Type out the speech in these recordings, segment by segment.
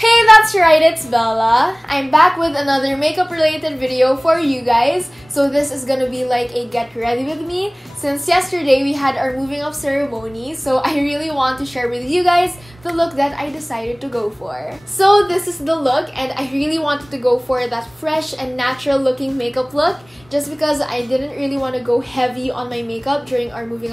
Hey, that's right, it's Bella. I'm back with another makeup related video for you guys. So this is gonna be like a get ready with me. Since yesterday we had our moving up ceremony, so I really want to share with you guys the look that I decided to go for. So this is the look and I really wanted to go for that fresh and natural looking makeup look just because I didn't really want to go heavy on my makeup during our moving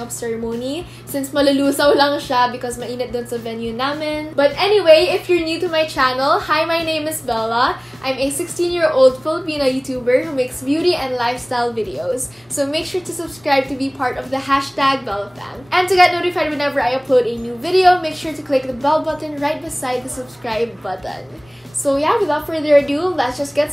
up ceremony since malulusaw lang siya because mainit dun sa venue namin. But anyway, if you're new to my channel, hi, my name is Bella. I'm a 16-year-old Filipina YouTuber who makes beauty and lifestyle videos. So make sure to subscribe to be part of the hashtag BellaFam. And to get notified whenever I upload a new video, make sure to click the bell button right beside the subscribe button. So yeah, without further ado, let's just get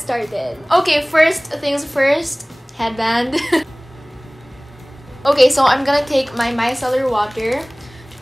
started. Okay, first things first, headband. okay, so I'm gonna take my micellar water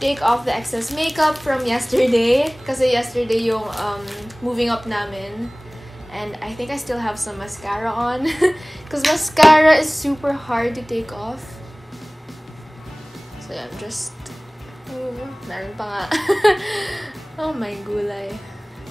take off the excess makeup from yesterday kasi yesterday yung um, moving up namin and I think I still have some mascara on because mascara is super hard to take off so yeah, I'm just oh, oh my gulay.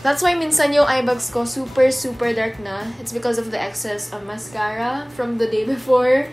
That's why minsan yung eye bags ko super super dark na. It's because of the excess of mascara from the day before.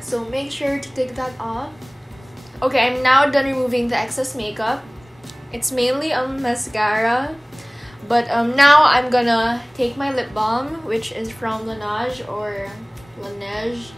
So make sure to take that off. Okay I'm now done removing the excess makeup. It's mainly a mascara but um, now I'm gonna take my lip balm, which is from Laneige or Laneige.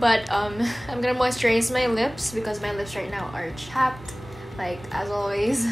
But um, I'm gonna moisturize my lips because my lips right now are chapped, like as always.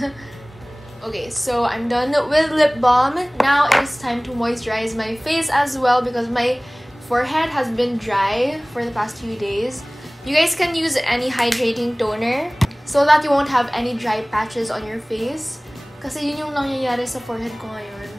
okay, so I'm done with lip balm. Now it is time to moisturize my face as well because my forehead has been dry for the past few days. You guys can use any hydrating toner so that you won't have any dry patches on your face. Kasi yun yung nangyayari sa forehead ko ngayon.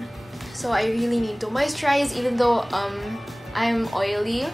So I really need to moisturize even though um, I'm oily.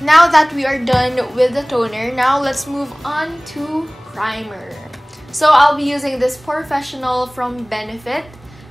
Now that we are done with the toner, now let's move on to primer. So I'll be using this POREfessional from Benefit.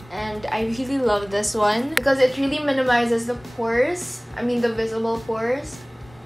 And I really love this one because it really minimizes the pores. I mean the visible pores.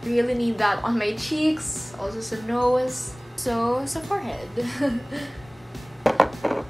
Really need that on my cheeks, also the nose, so sa forehead.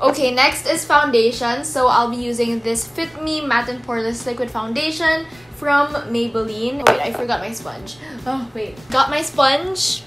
Okay, next is foundation. So I'll be using this Fit Me Matte and Poreless Liquid Foundation from Maybelline. Wait, I forgot my sponge. Oh, wait. Got my sponge.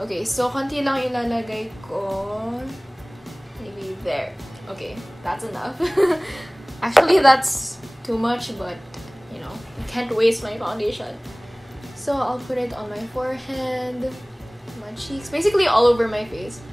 Okay, so konti lang ilalagay ko. Maybe there. Okay, that's enough. Actually, that's too much, but you know, I can't waste my foundation. So I'll put it on my forehead, my cheeks, basically all over my face.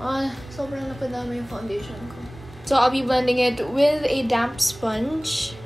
Ah, sobrang napadami yung foundation ko. So, I'll be blending it with a damp sponge.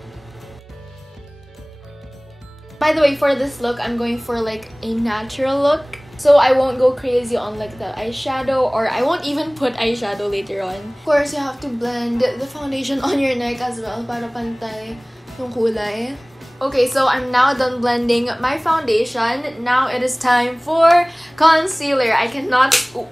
By the way, for this look, I'm going for like a natural look. So I won't go crazy on like the eyeshadow or I won't even put eyeshadow later on. Of course, you have to blend the foundation on your neck as well para pantay yung kulay. Okay, so I'm now done blending my foundation. Now it is time for concealer. I cannot... Ooh.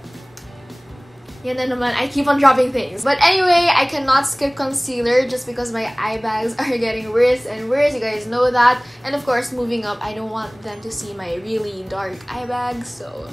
Yan na naman, I keep on dropping things. But anyway, I cannot skip concealer just because my eye bags are getting worse and worse. You guys know that. And of course, moving up, I don't want them to see my really dark eye bags. So,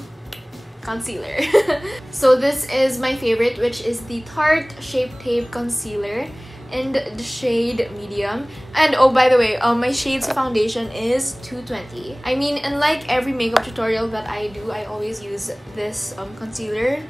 concealer. so this is my favorite, which is the Tarte Shape Tape Concealer in the shade medium and oh by the way um my shades foundation is 220 i mean in like every makeup tutorial that i do i always use this um concealer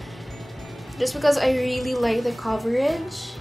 just because I really like the coverage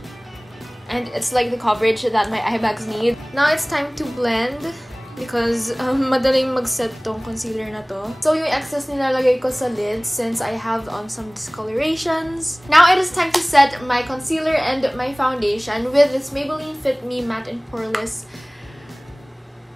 and it's like the coverage that my eye bags need. Now it's time to blend because um, madaling mag-set tong concealer na to. So yung excess nilalagay ko sa lid since I have um, some discolorations. Now it is time to set my concealer and my foundation with this Maybelline Fit Me Matte and Poreless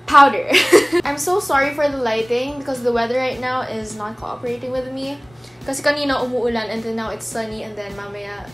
powder. I'm so sorry for the lighting because the weather right now is not cooperating with me. Kasi kanina umuulan and then now it's sunny and then mamaya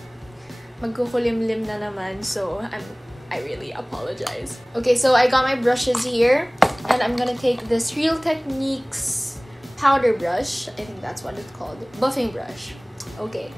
magkukulimlim na naman. So, I'm I really apologize. Okay, so I got my brushes here and I'm gonna take this Real Techniques powder brush. I think that's what it's called. Buffing brush. Okay.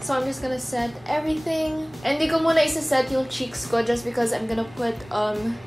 So I'm just gonna set everything. And di ko muna isa-set yung cheeks ko just because I'm gonna put um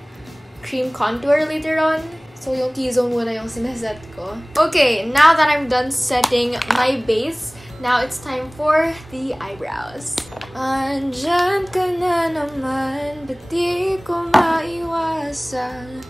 cream contour later on. So, yung T-zone muna yung sineset ko. Okay, now that I'm done setting my base, now it's time for the eyebrows. Andyan ka na naman, ba't di ko maiwasan?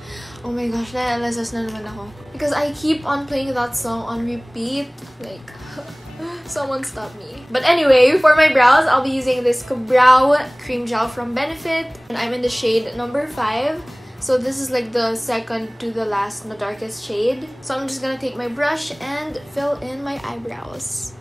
Oh my gosh, na-LSS na naman ako. Because I keep on playing that song on repeat. Like, someone stop me. But anyway, for my brows, I'll be using this Brow Cream Gel from Benefit. And I'm in the shade number 5. So this is like the second to the last, the darkest shade. So I'm just gonna take my brush and fill in my eyebrows.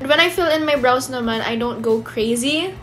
When I fill in my brows naman, I don't go crazy.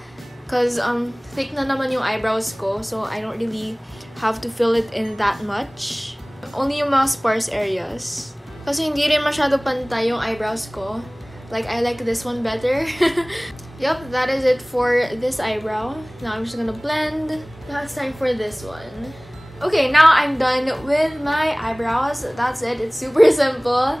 Because um, thick na naman yung eyebrows ko. So I don't really have to fill it in that much. Only yung mga sparse areas. Kasi hindi rin masyado pantay yung eyebrows ko. Like, I like this one better. yep, that is it for this eyebrow. Now I'm just gonna blend. Now it's time for this one. Okay, now I'm done with my eyebrows. That's it. It's super simple.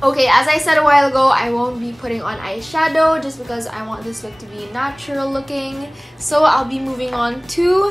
Okay, as I said a while ago, I won't be putting on eyeshadow just because I want this look to be natural looking. So I'll be moving on to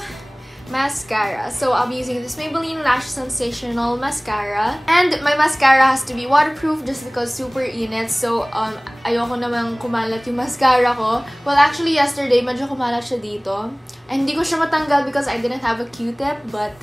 mascara. So I'll be using this Maybelline Lash Sensational Mascara. And my mascara has to be waterproof just because super init. So um, ayoko namang kumalat yung mascara ko. Well, actually yesterday, medyo kumalat siya dito. And hindi ko siya matanggal because I didn't have a Q-tip. But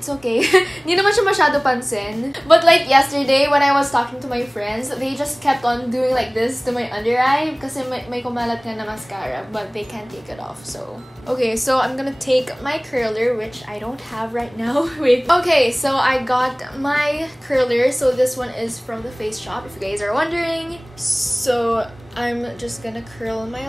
it's okay. Hindi naman siya masyado pansin. But like yesterday, when I was talking to my friends, they just kept on doing like this to my under eye kasi may, may kumalat nga na mascara, but they can't take it off, so. Okay, so I'm gonna take my curler, which I don't have right now. Wait. Okay, so I got my curler. So this one is from the Face Shop, if you guys are wondering. So I'm just gonna curl my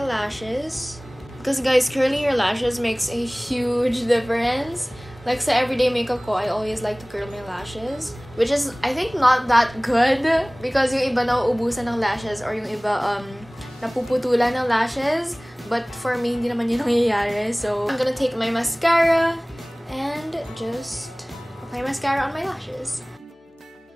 lashes. Because guys, curling your lashes makes a huge difference. Like sa everyday makeup ko, I always like to curl my lashes. Which is, I think, not that good. Because yung iba nauubusan ng lashes or yung iba um, napuputulan ng lashes. But for me, hindi naman yun nangyayari. So, I'm gonna take my mascara and just apply mascara on my lashes.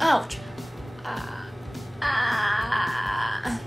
Ouch! Ah. Ah.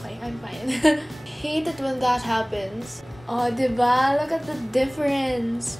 Okay, I'm fine. Hate it when that happens. Oh, diba? Look at the difference.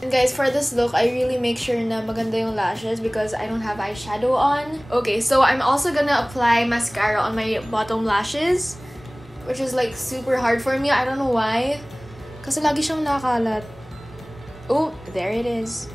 And guys, for this look, I really make sure na maganda yung lashes because I don't have eyeshadow on. Okay, so I'm also gonna apply mascara on my bottom lashes. Which is like super hard for me. I don't know why. Kasi lagi siyang nakakalat. Oh, there it is.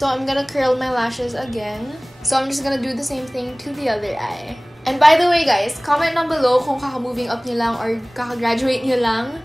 So I'm gonna curl my lashes again. So I'm just gonna do the same thing to the other eye. And by the way guys, comment down below kung kaka-moving up nyo lang or kaka-graduate nyo lang.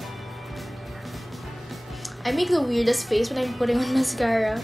I make the weirdest face when I'm putting on mascara.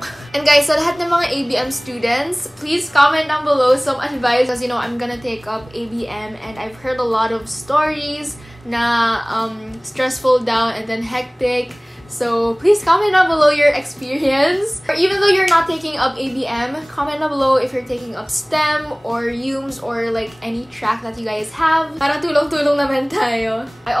And guys, sa lahat ng mga ABM students, please comment down below some advice as you know, I'm gonna take up ABM and I've heard a lot of stories na um, stressful down and then hectic. So please comment down below your experience. Or even though you're not taking up ABM, comment down below if you're taking up STEM or UMS or like any track that you guys have. Para tulong-tulong naman tayo. I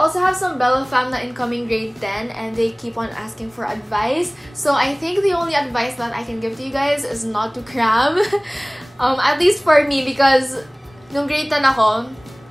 also have some Bella Fam na incoming grade 10 and they keep on asking for advice. So I think the only advice that I can give to you guys is not to cram. um, at least for me because nung grade 10 ako,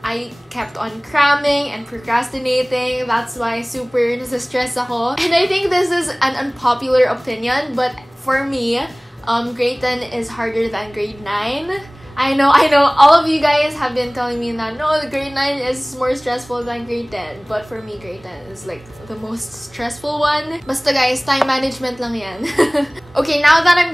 I kept on cramming and procrastinating. That's why super nasa-stress ako. And I think this is an unpopular opinion, but for me, um, grade 10 is harder than grade 9. I know, I know, all of you guys have been telling me that no, grade 9 is more stressful than grade 10. But for me, grade 10 is like the most stressful one. Basta guys, time management lang yan. okay, now that I'm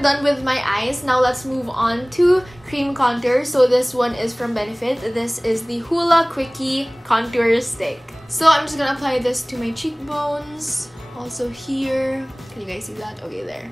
done with my eyes, now let's move on to cream contour. So this one is from Benefit. This is the Hoola Quickie Contour Stick. So I'm just gonna apply this to my cheekbones. Also here. Can you guys see that? Okay, there.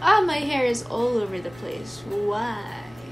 Ah, my hair is all over the place. Why?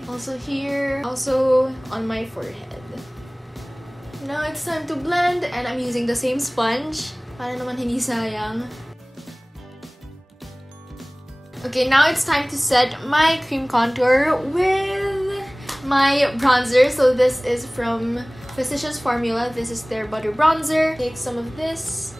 Also here, also on my forehead. Now it's time to blend and I'm using the same sponge. Para naman hindi sayang. Okay, now it's time to set my cream contour with my bronzer. So this is from Physicians Formula. This is their butter bronzer. Take some of this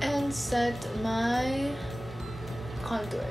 and set my contour.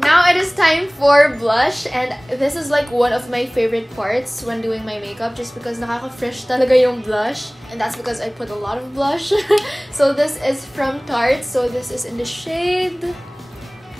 Now it is time for blush and this is like one of my favorite parts when doing my makeup just because nakaka-fresh talaga yung blush and that's because I put a lot of blush. so this is from Tarte so this is in the shade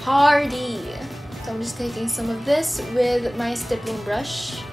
party. So I'm just taking some of this with my stippling brush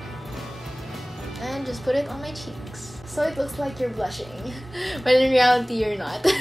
and just put it on my cheeks. So it looks like you're blushing, but in reality you're not.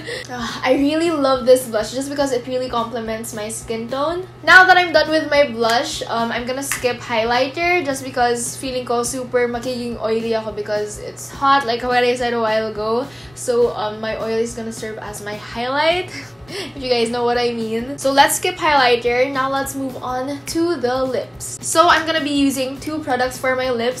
Ah, I really love this blush just because it really complements my skin tone. Now that I'm done with my blush, um, I'm gonna skip highlighter just because feeling ko super magiging oily ako because it's hot like what I said a while ago. So um, my oil is gonna serve as my highlight. if you guys know what I mean. So let's skip highlighter. Now let's move on to the lips. So I'm gonna be using two products for my lips.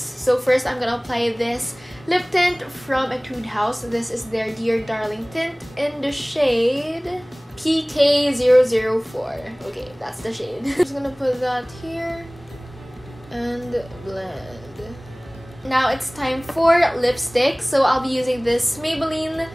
So first I'm gonna apply this lip tint from Etude House. This is their Dear Darling tint in the shade PK004. Okay, that's the shade. I'm just gonna put that here and blend. Now it's time for lipstick. So I'll be using this Maybelline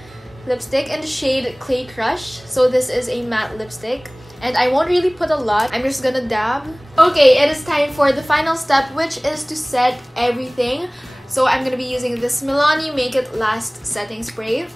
lipstick in the shade Clay Crush. So this is a matte lipstick. And I won't really put a lot. I'm just gonna dab. Okay, it is time for the final step, which is to set everything. So I'm gonna be using this Milani Make It Last Setting Spray.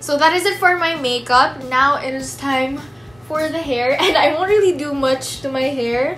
So that is it for my makeup. Now it is time for the hair. And I won't really do much to my hair.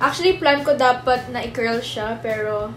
Actually, plan ko dapat na i-curl siya, pero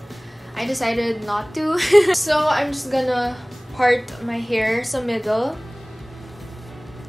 I decided not to. so I'm just gonna part my hair sa middle.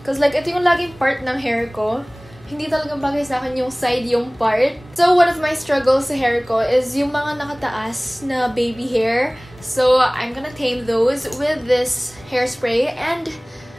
Cause like, ito yung laging part ng hair ko hindi talaga bagay sa akin yung side yung part. So, one of my struggles sa hair ko is yung mga nakataas na baby hair. So, I'm gonna tame those with this hairspray and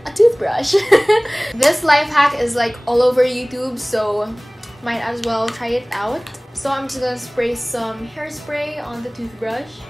a toothbrush. this life hack is like all over YouTube, so might as well try it out. So, I'm just gonna spray some hairspray on the toothbrush.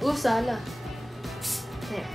Oops, ala. There.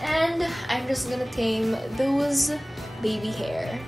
And I'm just gonna tame those baby hair.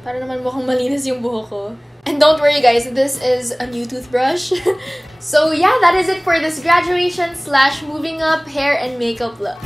Para naman mukhang malinis yung buhok ko. And don't worry guys, this is a new toothbrush. so yeah, that is it for this graduation slash moving up hair and makeup look.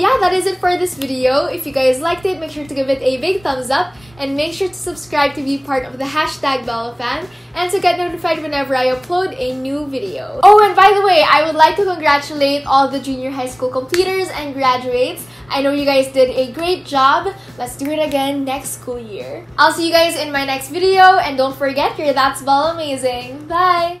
Yeah, that is it for this video. If you guys liked it, make sure to give it a big thumbs up and make sure to subscribe to be part of the hashtag BellaFam and to get notified whenever I upload a new video. Oh, and by the way, I would like to congratulate all the junior high school completers and graduates. I know you guys did a great job. Let's do it again next school year. I'll see you guys in my next video and don't forget, your That's Bell Amazing. Bye!